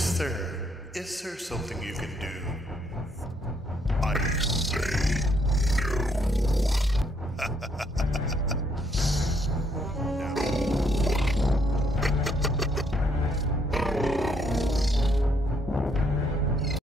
Is there is there something you can do?